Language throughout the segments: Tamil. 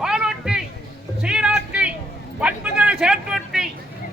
பாலூட்டி சீராட்டி பண்புகளை சேர்த்தொட்டி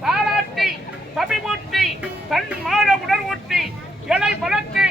தாராட்டி சபிமூட்டி தன் மாட உணர்வூட்டி இலை பலத்தை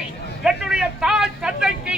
என்னுடைய தாய் தந்தைக்கு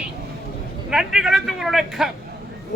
நன்றி கலந்து உள்ளடக்கம்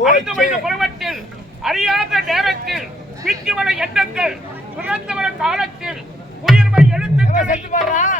அழுது வயது பருவத்தில் அறியாத நேரத்தில் பிஞ்சுவன எண்ணங்கள் பிறந்து வரும் காலத்தில் உயிர்மை எழுத்துக்களை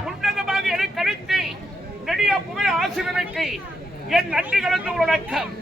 உன்னதமாக எனக்கு அளித்து நெடிய புகழ் ஆசிரியருக்கு என் நன்றி கலந்து உள்ளடக்கம்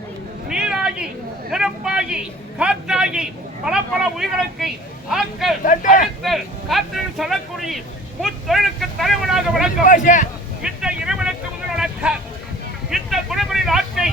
நீராகி நிரப்பாகி காற்றாகி பல பல உயிர்களுக்கு ஆக்கல் அழுத்தல் காற்றில் சொல்லக்கூடிய முத்தொழிலுக்கு தலைவனாக வழங்கும் இந்த இறைவனுக்கு முதல் வணக்கம். இந்த குணமணி நாட்டை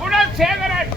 குணசேகரன்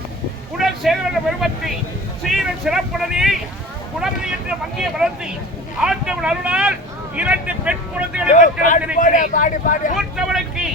குணசேகரன் பெருமற்றி சீர சிறப்புடனே குணமணி என்ற வங்கிய வளர்த்தி ஆண்டவன் அருளால் இரண்டு பெண் குழந்தைகளை மூத்தவனுக்கு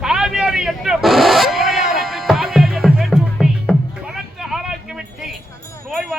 காவேரி என்றும்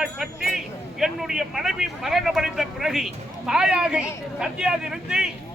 நோய்வாய்ப்பட்டு என்னுடைய மனைவி மரணமடைந்த பிறகு தாயாக தந்தையாக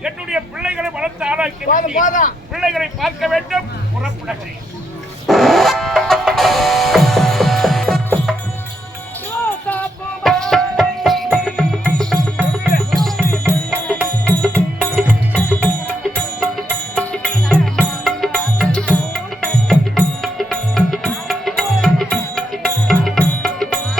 என்னுடைய பிள்ளைகளை வளர்த்து ஆளாக்கி. பிள்ளைகளை பார்க்க வேண்டும் புறப்படுகிறேன்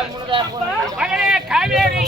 மகளே காவேரி.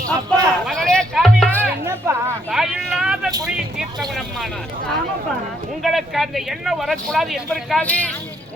மகளே காவியா. என்னப்பா? தாயில்லாத குறையை தீர்த்தவன் அம்மானார். ஆமாப்பா. உங்களுக்கு அந்த எண்ணம் வரக்கூடாது என்பதற்காக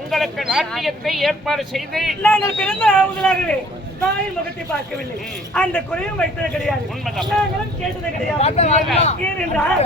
உங்களுக்கு நாட்டியத்தை ஏற்பாடு செய்து நாங்கள் பிறந்த முதலாகவே தாயின் முகத்தை பார்க்கவில்லை. அந்த குறையும் வைத்தது கிடையாது. நாங்களும் கேட்டது கிடையாது. ஏனென்றால்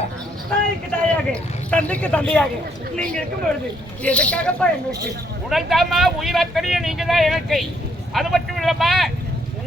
தாய்க்கு தாயாக தந்தைக்கு தந்தையாக நீங்க இருக்கும் பொழுது எதுக்காகப்பா எங்களுக்கு உடல் தாமா உயிரத்தறிய நீங்க தான் எனக்கு. அது மட்டும் இல்லம்மா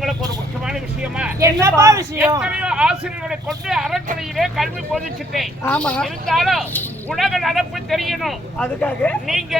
உங்களுக்கு ஒரு முக்கியமான விஷயமா? என்னப்பா விஷயம்? எத்தனையோ ஆசிரியர்களை கொண்டு அரண்மனையிலே கல்வி போதிச்சுட்டேன். ஆமா. இருந்தாலும் உலக நடப்பு தெரியணும். அதுக்காக? நீங்க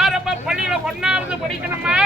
ஆரம்ப பள்ளியில ஒன்னாவது படிக்கணுமா?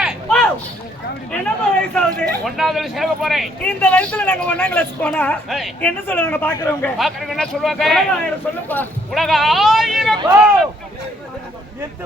என்னப்பா வயசாகுது? ஒன்னாவதுல சேவை போறேன். இந்த வயசுல நாங்க ஒன்னாம் கிளாஸ் போனா. என்ன சொல்லுவாங்க பாக்குறவங்க பாக்குறவங்க என்ன சொல்லுவாங்க? சொல்லுப்பா. உலக ஆயிரம் எத்து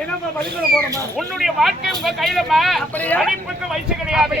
என்னப்பா பள்ளிக்கூடம் போறோமா உன்னுடைய வாழ்க்கை உங்க கையிலமா அப்படியா? படிப்புக்கு வயசு கிடையாது.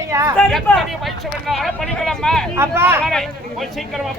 எத்தனை வயசு வேணாலும் படிக்கலாமா அப்பா. போய் சீக்கிரமா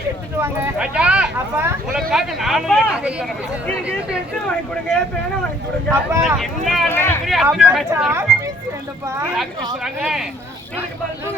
எடுத்துட்டு வாங்க. ராஜா அப்பா. உனக்காக நானும் எடுத்து தரேன். எனக்கு பென்சில் வாங்கி கொடுங்க? பேனா வாங்கி கொடுங்க. அப்பா. என்ன? எனக்கு பல்பு.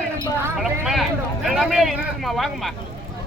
எல்லாமே இருக்குமா? வாங்கம்மா.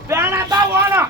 பேனா தான் ஓணும்.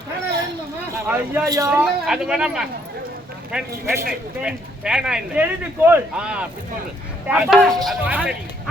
ஐயோ அது சொல்லு. அப்பா,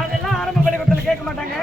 அதெல்லாம் ஆரம்ப பள்ளிக்கூடத்துல கேட்க மாட்டாங்க.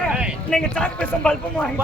நீங்க சாக் பீஸும் பல்பும் வாங்கி